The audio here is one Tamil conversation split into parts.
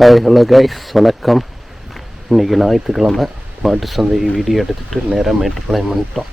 ஹாய் ஹலோ கைஸ் வணக்கம். இன்றைக்கி ஞாயிற்றுக்கிழமை. மாட்டு சந்தை வீடியோ எடுத்துகிட்டு நேராக மேட்டுப்பாளையம் வந்துட்டோம்.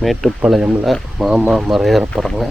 மேட்டுப்பாளையமில் மாமா மறையற போகிறாங்க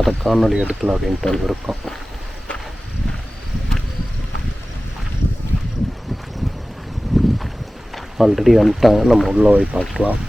அதை காணொளி எடுக்கலாம் அப்படின்ட்டு வந்திருக்கோம். ஆல்ரெடி வந்துட்டாங்க. நம்ம உள்ளே போய் பார்க்கலாம்.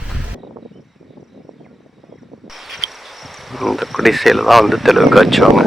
இந்த குடிசையில் தான் வந்து தெளிவு காய்ச்சுவாங்க.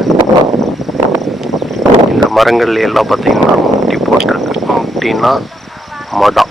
மரங்கள் எல்லாம் பார்த்தீங்கன்னா முட்டி போட்டிருக்கு. முட்டினா மொடா.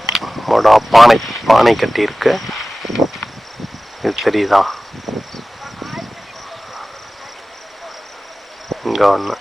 மொடா பானை. பானை கட்டியிருக்கு. இது தெரியுதா? இங்கே ஒன்று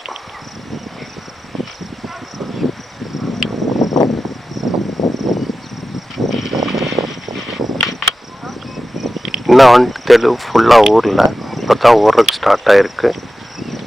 இன்னும் வந்துட்டு தெளிவு ஃபுல்லாக ஊரில். இப்போ தான் ஊருக்கு ஸ்டார்ட் ஆகிருக்கு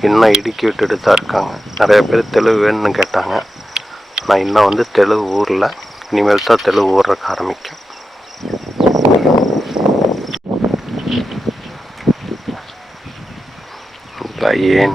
இன்னும் இடுக்கி விட்டுட்டு தான் இருக்காங்க. நிறைய பேர் தெளிவு வேணும்னு கேட்டாங்க. ஆனால் இன்னும் வந்து தெளிவு ஊரில் இனிமேல் தான் தெளிவு ஊறுறக்கு ஆரம்பிக்கும். ஏன்?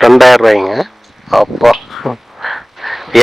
ரெண்டாயிரம் ரூபாய்ங்க அப்பா.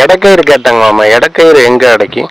எடக்கயிறு கேட்டாங்க மாமா எடக்கயிறு எங்க அடைக்கி?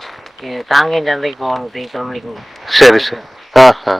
தாங்கேன் சந்தைக்கு போகணும் சரி சரி. ஆ ஆ.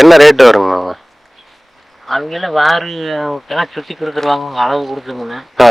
என்ன ரேட்டு வருங்க மாமா அவங்கள வாரு சுற்றி கொடுத்துருவாங்க அளவு கொடுத்துருங்கண்ணே. ஆ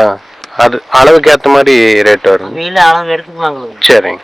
அது அளவுக்கு ஏற்ற மாதிரி ரேட் வருங்க. அவங்கள அளவு எடுத்துக்குவாங்க சரிங்க.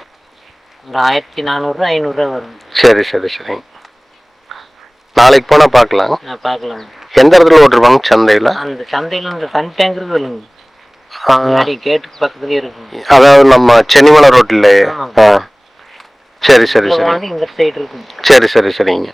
ஒரு ஆயிரத்தி நானூறுரூவா ஐநூறுரூவா வரும். சரி சரி சரிங்க நாளைக்கு போனால் பார்க்கலாம் பார்க்கலாம் எந்த இடத்துல ஓட்டிருப்பாங்க சந்தையில்? அந்த சந்தையில் இந்த தனி டேங்கிறது இல்லைங்க. முன்னாடி கேட்டுக்கு பக்கத்துலேயே இருக்கும் அதாவது நம்ம சென்னிமலை ரோட்டில் ஆ. சரி சரி சரி. வந்து இந்த சைடு இருக்கும் சரி சரி சரிங்க.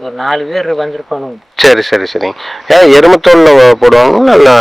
ஒரு நாலு பேர் வந்திருப்பானுங்க சரி சரி சரிங்க. ஏன் எருமத்தோலில் போடுவாங்களா இல்லை?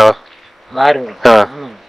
வாருங்க. ஆ.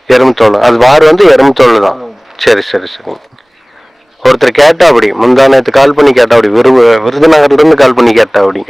எருமத்தோல். அது வார் வந்து எருமத்தோல் தான். சரி சரி சரி ஒருத்தர் கேட்டா அப்படி. முந்தா நேத்து கால் பண்ணி கேட்டா அப்படி. விரு விருதுநகர்லேருந்து கால் பண்ணி கேட்டா அப்படி.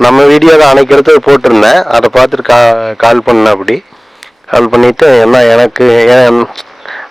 நம்ம வீடியோ தான் அணைக்கிறது போட்டிருந்தேன். அதை பார்த்துட்டு கா கால் பண்ண அப்படி. கால் பண்ணிட்டு என்ன எனக்கு ஏன்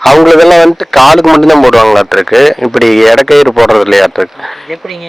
அவங்களுக்கெல்லாம் வந்துட்டு காலுக்கு மட்டும்தான் போடுவாங்களாட்டிருக்கு. இப்படி இடக்கயிறு போடுறது இல்லையாட்டிருக்கு.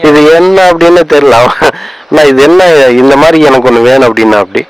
இது என்ன அப்படின்னு தெரியல. அண்ணா இது என்ன இந்த மாதிரி எனக்கு ஒன்று வேணும் அப்படின்னா அப்படி.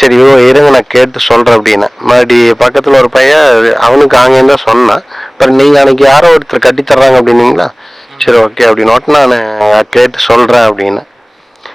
சரி ஓ இருங்க நான் கேட்டு சொல்கிறேன் அப்படின்னு. மறுபடி பக்கத்தில் ஒரு பையன் அவனுக்கு ஆங்கேன்னு தான் சொன்னான். அப்புறம் நீங்கள் அன்னைக்கு யாரோ ஒருத்தர் கட்டி தர்றாங்க அப்படின்னீங்களா? சரி ஓகே அப்படின்னு. நான் கேட்டு சொல்கிறேன் அப்படின்னு.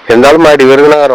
இருந்தாலும் மறுபடி விருதுநகர்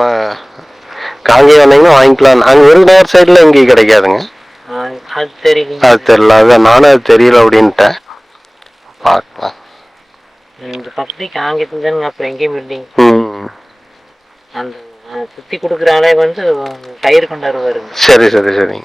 காங்கேயம் வந்தீங்கன்னா வாங்கிக்கலாம். அங்கே விருதுநகர் சைடில் எங்கேயும் கிடைக்காதுங்க. அது தெரியல. அதான் நானும் அது தெரியல அப்படின்ட்டேன். பார்க்கலாம். இந்த பக்கத்துக்கு தானுங்க. அப்புறம் எங்கேயும் அந்த அஹ், சுத்தி கொடுக்குற ஆளே வந்து கயிறு கொண்டாரு வருங்க சரி சரி சரி.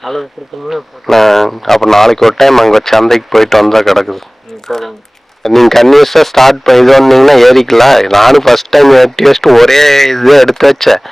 அளவு கொடுத்தோம்னா போட்டு நான் அப்போ நாளைக்கு ஒரு டைம் அங்கே சந்தைக்கு போயிட்டு வந்தால் கிடக்குது. நீங்கள் கன்யூஸாக ஸ்டார்ட் பண்ணி இது ஏறிக்கலாம். நானும் ஃபர்ஸ்ட் டைம் ஏற்றி வச்சுட்டு ஒரே இது எடுத்து வச்சேன்.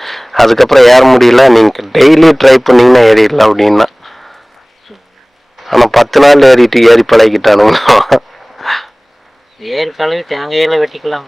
அதுக்கப்புறம் ஏற முடியல. நீங்கள் டெய்லி ட்ரை பண்ணீங்கன்னா ஏறிடலாம் அப்படின்னா. ஆனால் பத்து நாள் ஏறிட்டு ஏறி பழகிட்டானுங்க. ஏறு கழுவி தேங்காயெல்லாம் வெட்டிக்கலாம்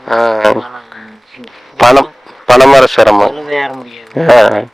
பணம் பணமர சிரமம். ஏற முடியாது.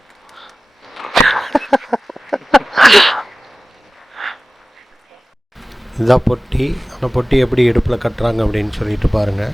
இதுதான் பொட்டி அந்த பொட்டி எப்படி இடுப்பில் கட்டுறாங்க அப்படின்னு சொல்லிட்டு பாருங்க.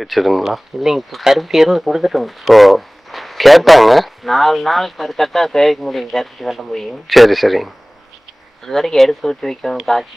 வச்சுதுங்களா இல்லைங்க இப்போ கருப்பட்டி இருந்து கொடுத்துட்டோங்க ஓ கேட்டாங்க. நாலு நாளைக்கு கட்டா சேவிக்க முடியும் கருப்பட்டி வெட்ட முடியும். சரி சரி. அது வரைக்கும் எடுத்து ஊற்றி வைக்கணும் காய்ச்சி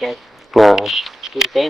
காய்ச்சி. இது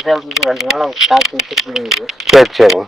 ரெண்டு நாள் காய்ச்சி வச்சுருக்கீங்க சரி சரி.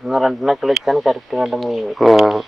இன்னும் ரெண்டு நாள் கழிச்சு தானே வெட்ட முடியும் ஆ.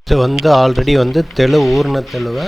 இது வந்து ஆல்ரெடி வந்து தெளு ஊர்ன தெளுவை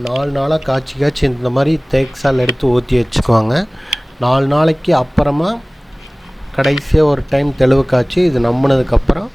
நாலு நாளாக காய்ச்சி காய்ச்சி இந்த மாதிரி தேக்ஸால் எடுத்து ஊற்றி வச்சுக்குவாங்க. நாலு நாளைக்கு அப்புறமா கடைசியாக ஒரு டைம் தெளிவு காய்ச்சி இது நம்பினதுக்கப்புறம்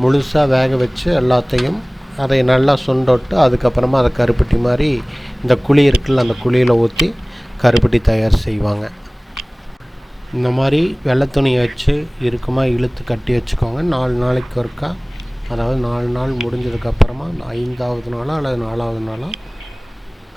முழுசாக வேக வச்சு எல்லாத்தையும் அதை நல்லா சுண்டோட்டு அதுக்கப்புறமா அதை கருப்பட்டி மாதிரி இந்த குழி இருக்குல்ல அந்த குழியில் ஊற்றி கருப்பட்டி தயார் செய்வாங்க. இந்த மாதிரி வெள்ளை துணியை வச்சு இறுக்கமாக இழுத்து கட்டி வச்சுக்கோங்க. நாலு நாளைக்கு ஒருக்கா. அதாவது நாலு நாள் முடிஞ்சதுக்கப்புறமா ஐந்தாவது நாளோ அல்லது நாலாவது நாளோ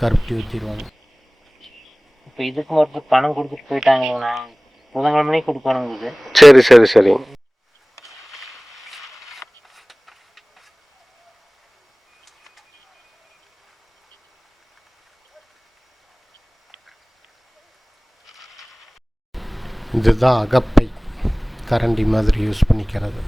கருப்பட்டி ஊற்றிடுவாங்க இப்போ இதுக்கு ஒருத்தர் பணம் கொடுத்துட்டு போயிட்டாங்கண்ணா புதன்கிழமையே கொடுக்கணும் இது சரி சரி சரி. இதுதான் அகப்பை கரண்டி மாதிரி யூஸ் பண்ணிக்கிறது.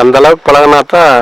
அந்த அளவுக்கு பழகினா தான்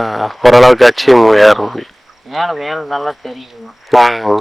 ஓரளவுக்கு அச்சீவ் ஏற முடியும் மேலே மேலே நல்லா தெரியுமா? ஆ.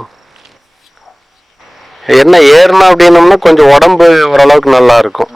என்ன ஏறணும் அப்படின்னம்னா கொஞ்சம் உடம்பு ஓரளவுக்கு நல்லா இருக்கும்.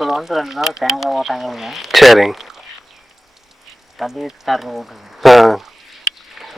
இதுக்குள்ள வந்து ரெண்டு நாள் தேங்காய் ஓட்டாங்கங்க சரிங்க. தண்ணி வச்சுக்காரர் ஓட்டுங்க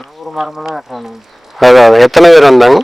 நூறு மரமெல்லாம் வெட்டணும் அதான் அதான். எத்தனை பேர் வந்தாங்க?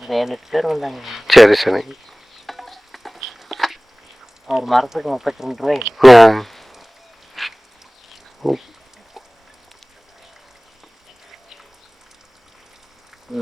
ஒரு ஏழு எட்டு பேர் வந்தாங்க. சரி சரி. ஒரு மரத்துக்கு முப்பத்தி ரெண்டு ரூபாய்.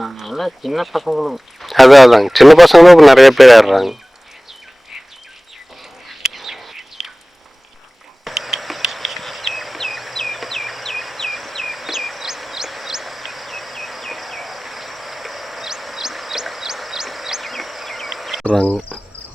நல்லா சின்ன பசங்களும். அதான் அதாங்க. சின்ன பசங்களும் இப்ப நிறைய பேர் ஏறுறாங்க ஏறுறாங்க.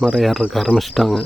மரம் ஏறதுக்கு ஆரம்பிச்சிட்டாங்க.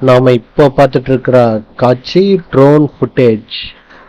நாம் இப்போ பார்த்துட்டு இருக்கிற காட்சி ட்ரோன் ஃபுட்டேஜ்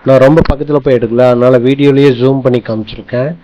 நான் ரொம்ப பக்கத்தில் போய் எடுக்கல. அதனால வீடியோலேயே ஜூம் பண்ணி காமிச்சிருக்கேன்.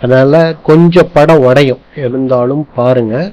அதனால கொஞ்சம் படம் உடையும். இருந்தாலும் பாருங்க.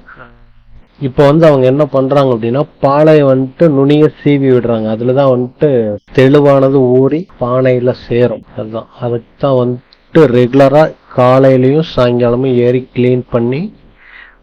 இப்போ வந்து அவங்க என்ன பண்றாங்க அப்படின்னா பாலையை வந்துட்டு நுனிய சீவி விடுறாங்க. அதுல தான் வந்துட்டு தெளிவானது ஊறி பானையில சேரும். அதுதான். அதுக்கு தான் வந்துட்டு ரெகுலரா காலையிலையும் சாயங்காலமும் ஏறி க்ளீன் பண்ணி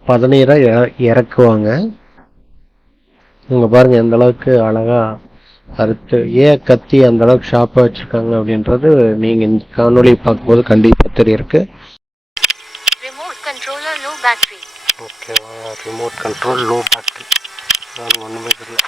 பதநீரை இற- இறக்குவாங்க. இங்க பாருங்க எந்த அளவுக்கு அழகா அறுத்து ஏன் கத்தி அந்த அளவுக்கு ஷார்ப்பா வச்சிருக்காங்க அப்படின்றது நீங்க இந்த காணொளி பார்க்கும்போது கண்டிப்பா தெரியிருக்கு Remote controller low battery. ஓகேவா ரிமோட் கண்ட்ரோல் லோ பேட்டரி ஒன்றுமே தெரியல.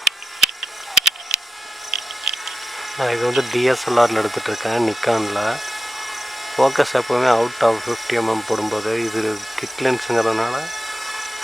நான் இது வந்து டிஎஸ்எல்ஆரில் எடுத்துகிட்டு இருக்கேன் நிக்கானில் ஃபோக்கஸ் எப்போவுமே அவுட் ஆஃப் ஃபிஃப்டி எம்எம் போடும்போது இது கிட் லென்ஸுங்கிறதுனால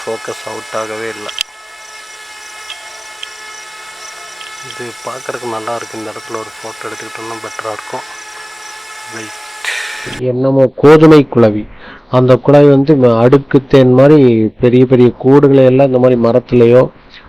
ஃபோக்கஸ் அவுட் ஆகவே இல்லை. இது பார்க்கறதுக்கு நல்லா இந்த இடத்துல ஒரு ஃபோட்டோ எடுத்துக்கிட்டோம்னா பெட்டராக இருக்கும். வெயிட் என்னமோ கோதுமை குழவி. அந்த குழவி வந்து அடுக்கு தேன் மாதிரி பெரிய பெரிய கூடுகளை எல்லாம் இந்த மாதிரி மரத்துலேயோ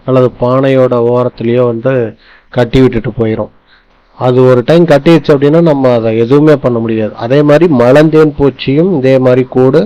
அல்லது பானையோட ஓரத்துலேயோ வந்து கட்டி விட்டுட்டு போயிடும் அது ஒரு டைம் கட்டிடுச்சு அப்படின்னா நம்ம அதை எதுவுமே பண்ண முடியாது. அதே மாதிரி மலந்தேன் பூச்சியும் இதே மாதிரி கூடு.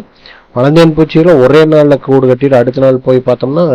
மலந்தேன் பூச்சியில ஒரே நாளில் கூடு கட்டிட்டு அடுத்த நாள் போய் பார்த்தோம்னா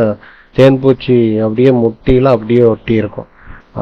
தேன் பூச்சி அப்படியே முட்டியில் அப்படியே ஒட்டி இருக்கும்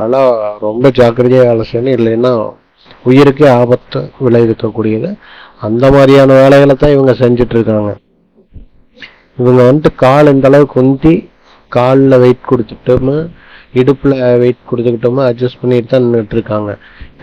ஆனால் ரொம்ப ஜாக்கிரதையாக வேலை செய்யணும். இல்லைன்னா உயிருக்கே ஆபத்து விளைவிக்கக்கூடியது. அந்த மாதிரியான வேலைகளை தான் இவங்க செஞ்சுட்டு இருக்காங்க இவங்க வந்துட்டு கால் இந்த அளவுக்கு உந்தி காலில் வெயிட் கொடுத்துட்டோமு இடுப்பில் வெயிட் கொடுத்துக்கிட்டோமோ அட்ஜஸ்ட் பண்ணிட்டு தான் நின்றுட்டு இருக்காங்க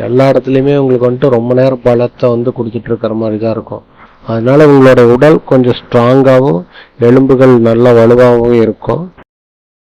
எல்லா இடத்துலையுமே உங்களுக்கு வந்துட்டு ரொம்ப நேரம் பலத்தை வந்து கொடுத்துட்டு இருக்கிற மாதிரி தான் இருக்கும். அதனால உங்களோட உடல் கொஞ்சம் ஸ்ட்ராங்காகவும் எலும்புகள் நல்லா வலுவாகவும் இருக்கும்.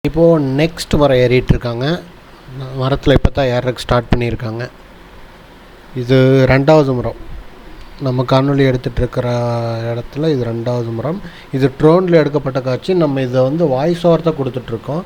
இப்போது நெக்ஸ்ட் வர ஏறிட்டு இருக்காங்க மரத்தில் இப்போ தான் ஏறக்கு ஸ்டார்ட் பண்ணியிருக்காங்க. இது ரெண்டாவது மரம் நம்ம காணொலி எடுத்துகிட்டு இருக்கிற இடத்துல இது ரெண்டாவது மரம் இது ட்ரோனில் எடுக்கப்பட்ட காட்சி. நம்ம இதை வந்து வாய்ஸ் ஓவர் தான் கொடுத்துட்ருக்கோம்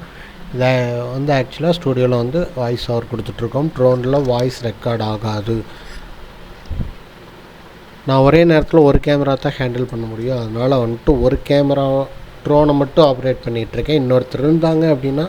இதை வந்து ஆக்சுவலாக ஸ்டூடியோவில் வந்து வாய்ஸ் ஓவர் கொடுத்துட்ருக்கோம் ட்ரோனில் வாய்ஸ் ரெக்கார்ட் ஆகாது. நான் ஒரே நேரத்தில் ஒரு கேமரா தான் ஹேண்டில் பண்ண முடியும். அதனால் வந்துட்டு ஒரு கேமரா ட்ரோனை மட்டும் ஆப்ரேட் பண்ணிகிட்ருக்கேன் இன்னொருத்தர் இருந்தாங்க அப்படின்னா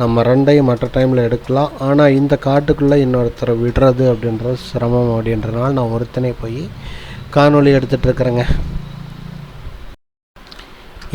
நம்ம ரெண்டையும் மற்ற டைமில் எடுக்கலாம். ஆனால் இந்த காட்டுக்குள்ளே இன்னொருத்தரை விடுறது அப்படின்றது சிரமம் அப்படின்றனால நான் ஒருத்தனே போய் காணொலி எடுத்துகிட்ருக்குறேங்க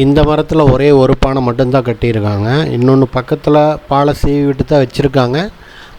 இந்த மரத்தில் ஒரே ஒரு பானை மட்டும்தான் கட்டியிருக்காங்க. இன்னொன்று பக்கத்தில் பாலை சீவி விட்டு தான் வச்சுருக்காங்க.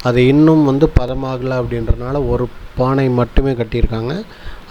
அது இன்னும் வந்து பதமாகலை அப்படின்றனால ஒரு பானை மட்டுமே கட்டியிருக்காங்க.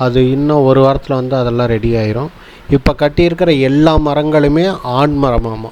அது இன்னும் ஒரு வாரத்தில் வந்து அதெல்லாம் ரெடி ஆயிரும். இப்போ கட்டியிருக்கிற எல்லா மரங்களுமே ஆண் மரமாமா.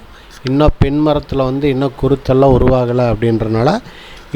இன்னும் பெண் மரத்தில் வந்து இன்னும் குருத்தெல்லாம் உருவாகலை அப்படின்றனால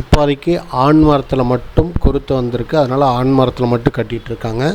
இப்போதைக்கு ஆண் மரத்தில் மட்டும் குருத்து வந்திருக்கு. அதனால் ஆண் மரத்தில் மட்டும் கட்டிகிட்டு இருக்காங்க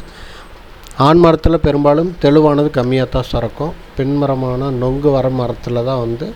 ஆண் மரத்தில் பெரும்பாலும் தெளிவானது கம்மியாக தான் சுரக்கும். பெண் மரமான நொங்கு வர மரத்தில் தான் வந்து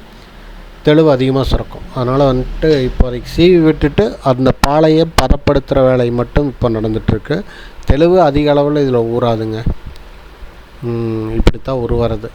தெளிவு அதிகமாக சுரக்கும். அதனால் வந்துட்டு இப்போதைக்கு சீவி விட்டுட்டு அந்த பாலையை பதப்படுத்துகிற வேலை மட்டும் இப்போ நடந்துகிட்ருக்கு தெளிவு அதிக அளவில் இதில் ஊறாதுங்க. இப்படி இப்படித்தான் உருவாகிறது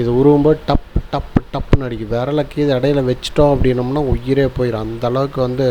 இது உருவும்போது டப் டப் டப்புன்னு அடிக்கும் விரலுக்கு இது இடையில வச்சிட்டோம் அப்படின்னோம்னா உயிரே போயிடும் அந்த அளவுக்கு வந்து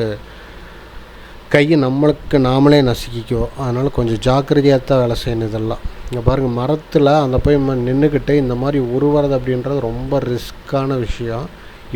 கையை நம்மளுக்கு நாமளே நசுக்கிக்குவோம். அதனால் கொஞ்சம் ஜாக்கிரதையாக தான் வேலை செய்யணும் இதெல்லாம். இங்கே பாருங்கள் மரத்தில் அந்த போய் நின்றுக்கிட்டு இந்த மாதிரி உருவுறது அப்படின்றது ரொம்ப ரிஸ்க்கான விஷயம்.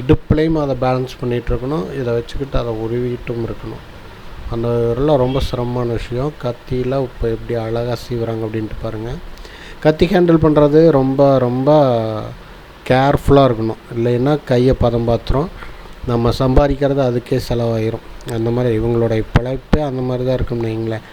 இடுப்புலையும் அதை பேலன்ஸ் பண்ணிகிட்ருக்கணும் இதை வச்சுக்கிட்டு அதை உருவிட்டும் இருக்கணும். அந்த இதெல்லாம் ரொம்ப சிரமமான விஷயம். கத்தியில் இப்போ எப்படி அழகாக சீவுறாங்க அப்படின்ட்டு பாருங்கள் கத்தி ஹேண்டில் பண்ணுறது ரொம்ப ரொம்ப கேர்ஃபுல்லாக இருக்கணும். இல்லைன்னா கையை பதம் பார்த்துரும் நம்ம சம்பாதிக்கிறது அதுக்கே செலவாயிரும். அந்த மாதிரி இவங்களுடைய பிழைப்பே அந்த மாதிரி தான் இருக்கும்னு வைங்களேன்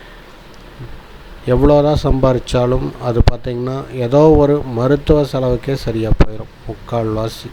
எவ்வளோ தான் சம்பாதிச்சாலும் அது பார்த்திங்கன்னா ஏதோ ஒரு மருத்துவ செலவுக்கே சரியாக போயிடும் முக்கால்வாசி.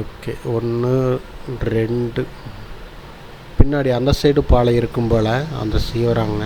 ஓகே ஒன்று ரெண்டு. பின்னாடி அந்த சைடு பாலை இருக்கும் போல் அந்த சீவராங்க.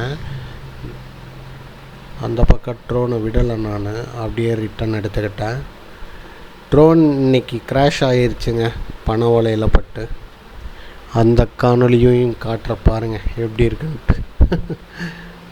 அந்த பக்கம் ட்ரோனை விடலை நான். அப்படியே ரிட்டன் எடுத்துக்கிட்டேன். ட்ரோன் இன்னைக்கு கிராஷ் ஆகிருச்சுங்க பண ஓலையில் பட்டு. அந்த காணொலியும் காட்டுற பாருங்கள் எப்படி இருக்குன்ட்டு.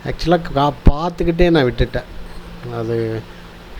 ஆக்சுவலாக கா பார்த்துக்கிட்டே நான் விட்டுட்டேன். அது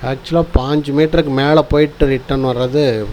ஆக்சுவலாக பாஞ்சு மீட்டருக்கு மேலே போயிட்டு ரிட்டன் வர்றது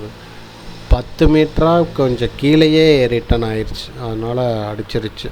பத்து மீட்டராக கொஞ்சம் கீழேயே ரிட்டன் ஆயிடுச்சு அதனால் அடிச்சிருச்சு.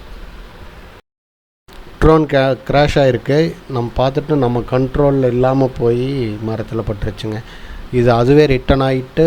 ட்ரோன் கே க்ராஷ் ஆகிருக்கு நம்ம பார்த்துட்டு நம்ம கண்ட்ரோலில் இல்லாமல் போய் மரத்தில் பட்டுருச்சுங்க. இது அதுவே ரிட்டன் ஆகிட்டு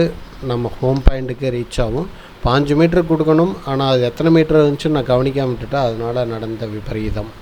நம்ம ஹோம் பாயிண்ட்டுக்கே ரீச் ஆகும். பாஞ்சு மீட்டர் கொடுக்கணும். ஆனால் அது எத்தனை மீட்டர் இருந்துச்சுன்னு நான் கவனிக்காம விட்டுட்டேன் அதனால் நடந்த விபரீதம்.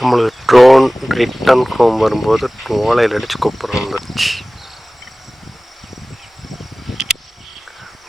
நம்மளுக்கு ட்ரோன் ரிட்டன் ஹோம் வரும்போது ஓலையில் அடித்து குப்புறம் வந்துருச்சு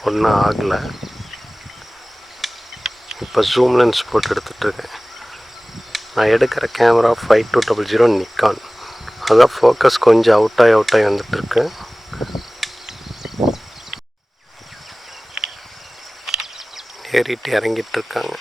ஒன்றும் ஆகலை. இப்போ ஜூம் லென்ஸ் போட்டு எடுத்துகிட்ருக்கேன். நான் எடுக்கிற camera five two double zero Nikon அதான் ஃபோக்கஸ் கொஞ்சம் அவுட் ஆகி அவுட் ஆகி வந்துட்டுருக்கு ஏறிட்டு இறங்கிட்டு இருக்காங்க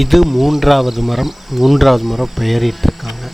இது மூன்றாவது மரம் மூன்றாவது மரம் பெயரிட்டிருக்காங்க.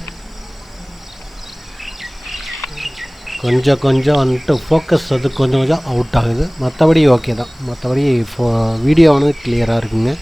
கொஞ்சம் கொஞ்சம் வந்துட்டு ஃபோக்கஸ் அது கொஞ்சம் கொஞ்சம் அவுட் ஆகுது. மற்றபடி ஓகே தான். மற்றபடி ஃபோ வீடியோ வந்து கிளியராக இருக்குங்க.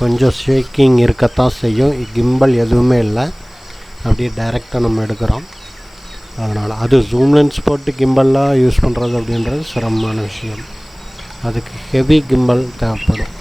கொஞ்சம் ஷேக்கிங் இருக்கத்தான் செய்யும். கிம்பல் எதுவுமே இல்லை. அப்படியே டைரெக்டாக நம்ம எடுக்கிறோம். அதனால் அது ஜூம் லென்ஸ் போட்டு கிம்பல்லாம் யூஸ் பண்ணுறது அப்படின்றது சிரமமான விஷயம். அதுக்கு ஹெவி கிம்பல் தேவைப்படும்.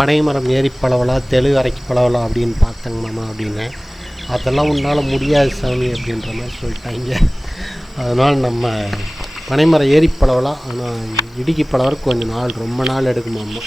பனைமரம் ஏறி பழவலாம் தெளு அரைக்கி பழவலாம் அப்படின்னு பார்த்தங்க மாமா அப்படின்னு. அதெல்லாம் உன்னால் முடியாது சாமி அப்படின்ற மாதிரி சொல்லிட்டாங்க. அதனால் நம்ம பனைமரம் ஏறி பழவலாம் ஆனால் இடுக்கி பழவறக்கு கொஞ்சம் நாள் ரொம்ப நாள் எடுக்குமாம்மா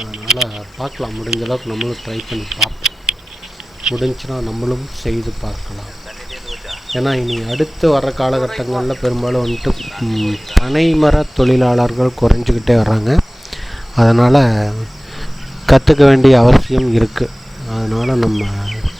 அதனால் பார்க்கலாம். முடிஞ்ச அளவுக்கு நம்மளும் ட்ரை பண்ணி பார்ப்போம். முடிஞ்சுன்னா நம்மளும் செய்து பார்க்கலாம். ஏன்னா இனி அடுத்து வர்ற காலகட்டங்களில் பெரும்பாலும் வந்துட்டு பனைமர தொழிலாளர்கள் குறைஞ்சிக்கிட்டே வர்றாங்க. அதனால் கற்றுக்க வேண்டிய அவசியம் இருக்குது அதனால் நம்ம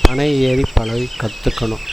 பனை ஏறி பழகி கற்றுக்கணும்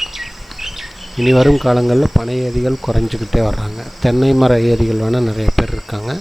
இனி வரும் காலங்களில் பனை ஏரிகள் குறைஞ்சிக்கிட்டே வர்றாங்க. தென்னை மர ஏரிகள் வேணால் நிறைய பேர் இருக்காங்க.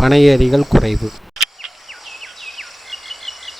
பனை ஏரிகள் குறைவு.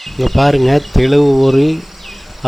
இங்கே பாருங்கள் தெளிவு ஊறி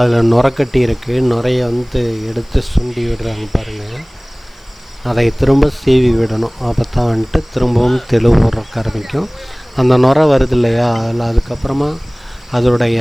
அதில் நுரக்கட்டி இருக்குது நுரைய வந்து எடுத்து சுண்டி விடுறாங்க பாருங்கள் அதை திரும்ப சீவி விடணும். அப்போ தான் வந்துட்டு திரும்பவும் தெளிவு ஊறக்க ஆரம்பிக்கும். அந்த நுரை வருது இல்லையா? அதில் அதுக்கப்புறமா அதோடைய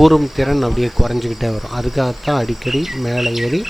ஊறும் திறன் அப்படியே குறைஞ்சிக்கிட்டே வரும். அதுக்காகத்தான் அடிக்கடி மேலே ஏறி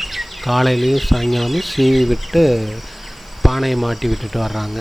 காலையிலையும் சாயங்காலமும் சீவி விட்டு பானையை மாட்டி விட்டுட்டு வர்றாங்க.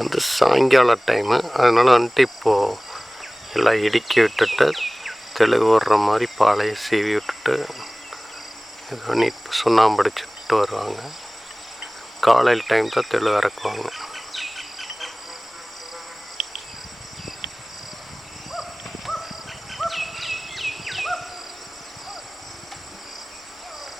வந்து சாயங்கால டைமு அதனால் வந்துட்டு இப்போது எல்லாம் இடுக்கி விட்டுட்டு தெளிவு ஓடுற மாதிரி பாலையை சீவி விட்டுட்டு இது பண்ணி சுண்ணாம்படிச்சுட்டு வருவாங்க. காலையில் டைம் தான் தெளிவு இறக்குவாங்க.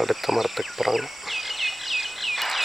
அடுத்த மரத்துக்கு போகிறாங்க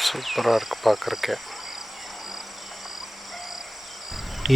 சூப்பராக இருக்குது பார்க்குறக்கே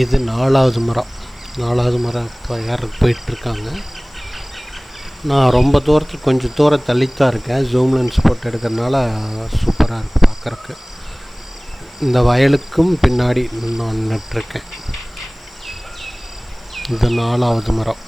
இது நாலாவது மரம். நாலாவது மரம் இப்போ ஏறக்கு போயிட்டுருக்காங்க. நான் ரொம்ப தூரத்தில் கொஞ்சம் தூரம் தள்ளித்தான் இருக்கேன். ஜூம் லென்ஸ் போட்டு எடுக்கிறதுனால சூப்பராக இருக்குது பார்க்குறக்கு இந்த வயலுக்கும் பின்னாடி நான் நட்டுருக்கேன் இது நாலாவது மரம்.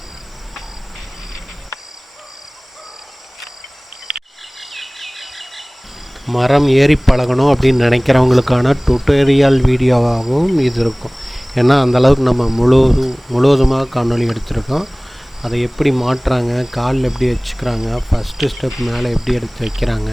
மரம் ஏறி பழகணும் அப்படின்னு நினைக்கிறவங்களுக்கான டுட்டோரியல் வீடியோவாகவும் இது இருக்கும். ஏன்னா அந்த அளவுக்கு நம்ம முழுவதும் முழுவதுமாக காணொளி எடுத்திருக்கோம். அதை எப்படி மாட்டுறாங்க காலில் எப்படி வச்சுக்கிறாங்க ஃபஸ்ட்டு ஸ்டெப் மேலே எப்படி எடுத்து வைக்கிறாங்க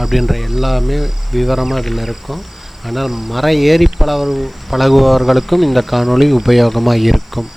அப்படின்ற எல்லாமே விவரமாக இதில் இருக்கும். ஆனால் மர ஏறி பழகு பழகுபவர்களுக்கும் இந்த காணொளி உபயோகமாக இருக்கும்.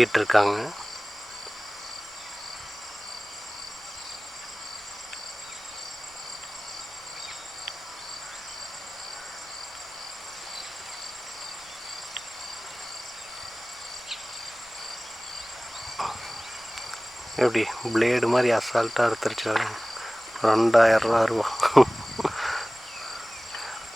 முட்டி இருக்காங்க எப்படி பிளேடு மாதிரி அசால்ட்டாக எடுத்துருச்சு? ரெண்டாயிரரூவா ரூபா.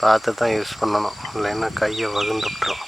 பார்த்து தான் யூஸ் பண்ணணும். இல்லைன்னா கையை வகுந்து விட்டுரும்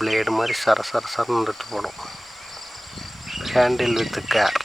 பிளேடு மாதிரி சர சர சரன்னு எடுத்து போடும். ஹேண்டில் வித் கேர்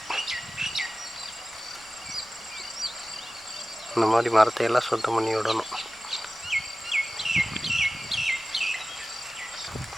இந்த மாதிரி மரத்தையெல்லாம் சுத்தம் பண்ணி விடணும்.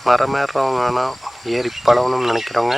மரம் ஏறுறவங்க வேணாம் ஏறி பழகணும்னு நினைக்கிறவங்க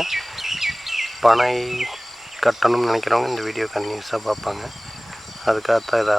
பனை கட்டணும்னு நினைக்கிறவங்க இந்த வீடியோ கன்யூஸாக பார்ப்பாங்க. அதுக்காகத்தான் இதை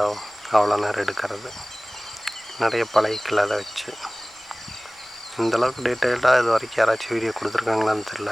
அவ்வளோ நேரம் எடுக்கிறது. நிறைய பழகிக்கல அதை வச்சு. இந்தளவுக்கு டீட்டெயில்டாக இது வரைக்கும் யாராச்சும் வீடியோ கொடுத்துருக்காங்களான்னு தெரில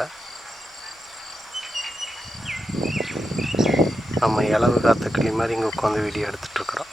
நம்ம இலவு காத்த கிளி மாதிரி இங்கே உட்காந்து வீடியோ எடுத்துகிட்ருக்குறோம் இருக்கிறோம்.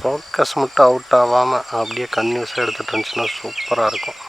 ஃபோக்கஸ் மட்டும் அவுட் ஆகாமல் அப்படியே கன்யூஸாக எடுத்துகிட்டு இருந்துச்சுன்னா சூப்பராக இருக்கும்.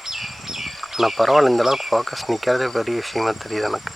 ஆனால் பரவாயில்ல இந்தளவுக்கு ஃபோக்கஸ் நிற்கிறதே பெரிய விஷயமா தெரியுது எனக்கு.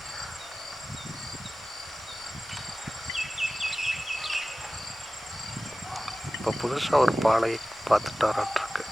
வருஷம் ஒரு பாலை பார்த்துட்டு வராட்டிருக்கு.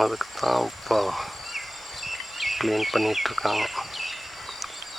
அதுக்கு தான் இப்போ க்ளீன் பண்ணிகிட்ருக்காங்க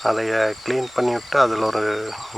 அதைய க்ளீன் பண்ணிவிட்டு அதில் ஒரு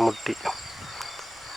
முட்டி.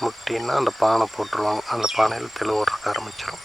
முட்டின்னா அந்த பானை போட்டுருவாங்க. அந்த பானையில் தெளு ஆரம்பிச்சிடும்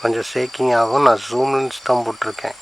கொஞ்சம் ஷேக்கிங் ஆகும். நான் ஜூம் லென்ஸ் தான் போட்டிருக்கேன்.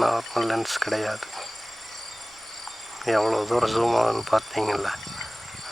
நார்மல் லென்ஸ் கிடையாது. எவ்வளோ தூரம் ஜூம் ஆகுதுன்னு பார்த்தீங்கல்ல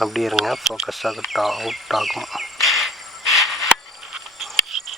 அப்படி இருங்க ஃபோக்கஸ் டா அவுட் ஆகும்.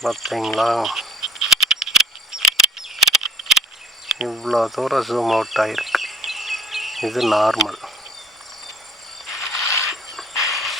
பார்த்தீங்களா? இவ்வளோ தூரம் ஜூம் அவுட் ஆகிருக்கு இது நார்மல்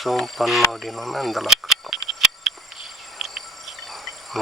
ஜூம் பண்ணோம் அப்படின்னா இந்தளவுக்கு இருக்கும்.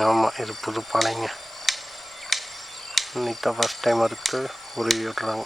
ஆமாம் இது புது பழைங்க இன்னைக்கு தான் ஃபஸ்ட் டைம் அறுத்து உருவி விடுறாங்க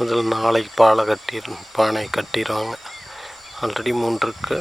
அதில் நாளைக்கு பாலை கட்டி பானை கட்டிடுவாங்க. ஆல்ரெடி மூன்று இருக்கு.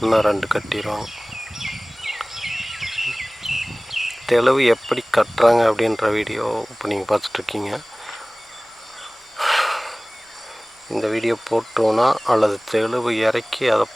இன்னும் ரெண்டு கட்டிடுவாங்க. தெளிவு எப்படி கட்டுறாங்க அப்படின்ற வீடியோ இப்போ நீங்கள் பார்த்துட்ருக்கீங்க இந்த வீடியோ போட்டோன்னா அல்லது தெளிவு இறக்கி அதை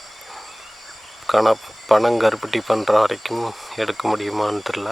கண பணம் கருப்பட்டி பண்ணுற வரைக்கும் எடுக்க முடியுமான்னு தெரில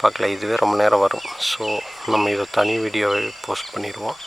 பார்க்கல இதுவே ரொம்ப நேரம் வரும். ஸோ நம்ம இதை தனி வீடியோவை போஸ்ட் பண்ணிடுவோம்.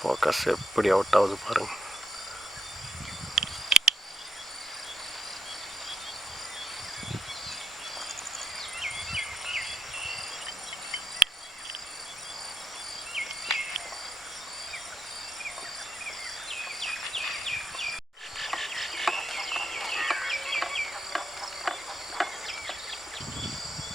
ஃபோக்கஸ் எப்படி அவுட் ஆகுது பாருங்கள்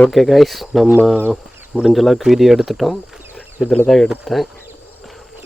ஓகே கைஸ் நம்ம முடிஞ்ச அளவுக்கு வீடியோ எடுத்துட்டோம். இதில் தான் எடுத்தேன்.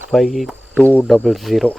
ஃபைவ் டூ டபுள் ஜீரோ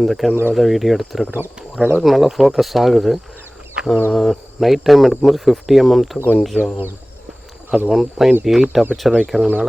இந்த கேமரா தான் வீடியோ எடுத்துருக்குறோம். ஓரளவுக்கு நல்லா ஃபோக்கஸ் ஆகுது. நைட் டைம் எடுக்கும்போது ஃபிஃப்டி எம்எம் தான் கொஞ்சம் அது ஒன் பாயிண்ட் எயிட் அபச்சர் வைக்கிறதுனால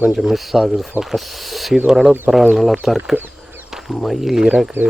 கொஞ்சம் மிஸ் ஆகுது ஃபோக்கஸ் இது ஓரளவுக்கு பரவாயில்ல நல்லா தான் இருக்குது மயில் இறகு.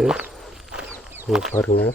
பாருங்கள்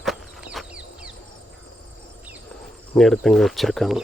எடுத்துங்க வச்சுருக்காங்க.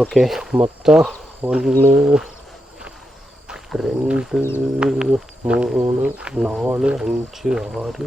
ஓகே மொத்தம் ஒன்று ரெண்டு மூணு நாலு அஞ்சு ஆறு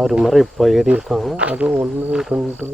ஆறு முறை இப்போ ஏறியிருக்காங்க அதுவும் ஒன்று ரெண்டு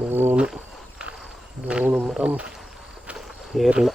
மூணு மூணு மரம் ஏறல.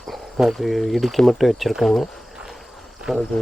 அது இடுக்கி மட்டும் வச்சுருக்காங்க. அது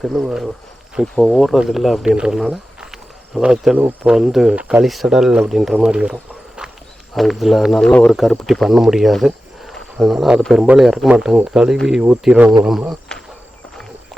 தெளிவாக இப்போ ஓடுறதில்ல அப்படின்றதுனால அதாவது தெளிவு இப்போ வந்து களிசடல் அப்படின்ற மாதிரி வரும். அதில் நல்ல ஒரு கருப்பட்டி பண்ண முடியாது. அதனால் அது பெரும்பாலும் இறக்க மாட்டாங்க. கழுவி ஊற்றிடுவாங்களாமா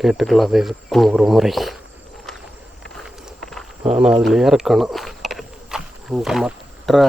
கேட்டுக்கலாம் அது இதுக்கும் ஒரு முறை. ஆனால் அதில் இறக்கணும். இந்த மற்ற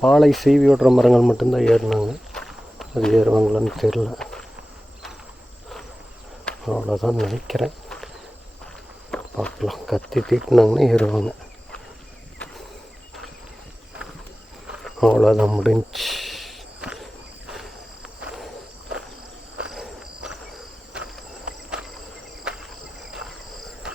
பாலை சீவி விடுற மரங்கள் மட்டும்தான் ஏறினாங்க. அது ஏறுவாங்களான்னு தெரில அவ்வளோதான் நினைக்கிறேன். பார்க்கலாம் கத்தி தீட்டினாங்கன்னா ஏறுவாங்க அவ்வளோதான் முடிஞ்சு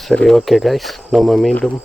சரி ஓகே கைஸ் நம்ம மீண்டும்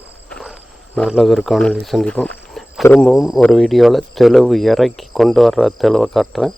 நல்லதொரு காணொலி சந்திப்போம் திரும்பவும் ஒரு வீடியோவில் தெளிவு இறக்கி கொண்டு வர்ற தெளிவை காட்டுறேன்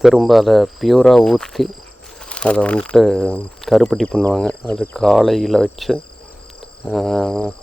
திரும்ப அதை பியூராக ஊற்றி அதை வந்துட்டு கருப்பட்டி பண்ணுவாங்க. அது காலையில் வச்சு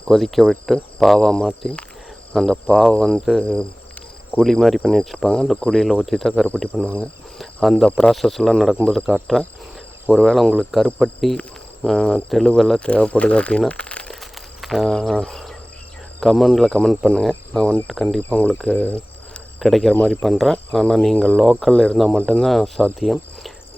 கொதிக்க விட்டு பாவாக மாற்றி அந்த பாவை வந்து குழி மாதிரி பண்ணி வச்சுருப்பாங்க. அந்த குழியில் ஊற்றி தான் கருப்பட்டி பண்ணுவாங்க. அந்த ப்ராசஸ்லாம் நடக்கும்போது காட்டுறேன். ஒருவேளை உங்களுக்கு கருப்பட்டி தெளிவெல்லாம் தேவைப்படுது அப்படின்னா கமெண்டில் கமெண்ட் பண்ணுங்கள் நான் வந்துட்டு கண்டிப்பாக உங்களுக்கு கிடைக்கிற மாதிரி பண்ணுறேன் ஆனால் நீங்கள் லோக்கலில் இருந்தால் மட்டும்தான் சாத்தியம்.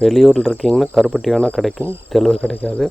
வெளியூரில் இருக்கீங்கன்னா கருப்பட்டி வேணால் கிடைக்கும் தெளிவு கிடைக்காது.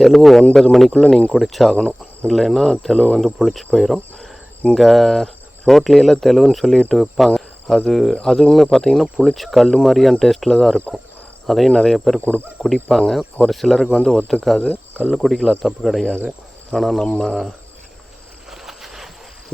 தெளிவு ஒன்பது மணிக்குள்ளே நீங்கள் குடிச்சாகணும் இல்லைன்னா தெளிவு வந்து புளிச்சு போயிடும் இங்கே ரோட்லையெல்லாம் தெளிவுன்னு சொல்லிட்டு விற்பாங்க அது அதுவுமே பார்த்தீங்கன்னா புளிச்சு கல் மாதிரியான டேஸ்ட்டில் தான் இருக்கும். அதையும் நிறைய பேர் குடு குடிப்பாங்க. ஒரு சிலருக்கு வந்து ஒத்துக்காது. கல் குடிக்கலாம் தப்பு கிடையாது. ஆனால் நம்ம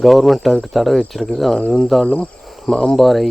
கவர்மெண்ட் அதுக்கு தடை வச்சுருக்குது. இருந்தாலும் மாம்பாறை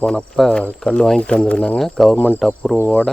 போனப்போ கல் வாங்கிட்டு வந்திருந்தாங்க. கவர்மெண்ட் அப்ரூவோட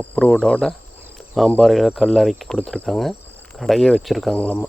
அப்ரூவ்டோட மாம்பாறையில் கல் இறக்கி கொடுத்துருக்காங்க. கடையே வச்சுருக்காங்களாம்மா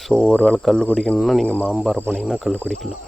ஸோ ஒரு வேளை கல் குடிக்கணும்னா நீங்கள் மாம்பாறை போனீங்கன்னா கல் குடிக்கலாம்.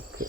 ஓகே.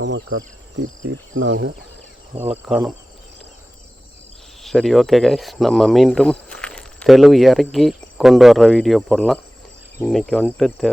ஆமாம் கத்தி தீட்டினாங்க. வழக்கானம் சரி ஓகே கைஸ் நம்ம மீண்டும் தெளிவு இறக்கி கொண்டு வர்ற வீடியோ போடலாம். இன்றைக்கி வந்துட்டு தெ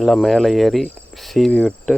எல்லாம் மேலே ஏறி சீவி விட்டு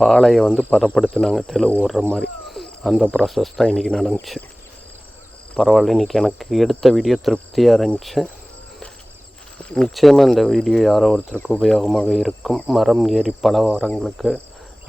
பாலையை வந்து பதப்படுத்தினாங்க தெளிவு ஓடுற மாதிரி. அந்த ப்ராசஸ் தான் இன்றைக்கி நடந்துச்சு. பரவாயில்ல இன்றைக்கி எனக்கு எடுத்த வீடியோ திருப்தியாக இருந்துச்சு. நிச்சயமாக இந்த வீடியோ யாரோ ஒருத்தருக்கு உபயோகமாக இருக்கும். மரம் ஏறி பல வரங்களுக்கு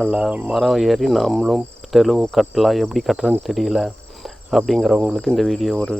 அல்ல மரம் ஏறி நம்மளும் தெளிவு கட்டலாம் எப்படி கட்டுறதுன்னு தெரியல அப்படிங்கிறவங்களுக்கு இந்த வீடியோ ஒரு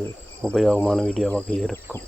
உபயோகமான வீடியோவாக இருக்கும்.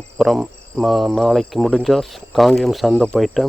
அப்புறம் நான் நாளைக்கு முடிஞ்சால் காங்கேயம் சந்தை போயிட்டு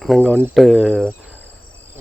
அங்கே வந்துட்டு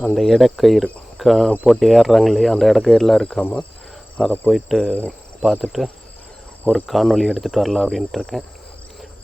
அந்த இடக்கயிறு க போட்டு ஏறுறாங்க இல்லையா அந்த இடக்கயிறுலாம் இருக்காமல் அதை போயிட்டு பார்த்துட்டு ஒரு காணொலி எடுத்துகிட்டு வரலாம் அப்படின்ட்டு இருக்கேன்.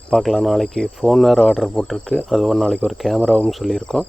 பார்க்கலாம். நாளைக்கு ஃபோன் வேறு ஆர்டர் போட்டிருக்கு. அதுவும் நாளைக்கு ஒரு கேமராவும் சொல்லியிருக்கோம்.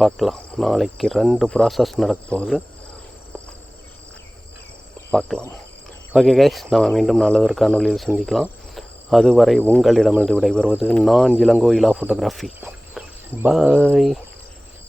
பார்க்கலாம். நாளைக்கு ரெண்டு ப்ராசஸ் நடக்க போகுது. பார்க்கலாம். ஓகே கைஸ் நம்ம மீண்டும் நல்லதொரு காணொலியில் சந்திக்கலாம். அதுவரை உங்களிடமிருந்து விடைபெறுவது நான் இளங்கோ இலா ஃபோட்டோகிராஃபி பாய்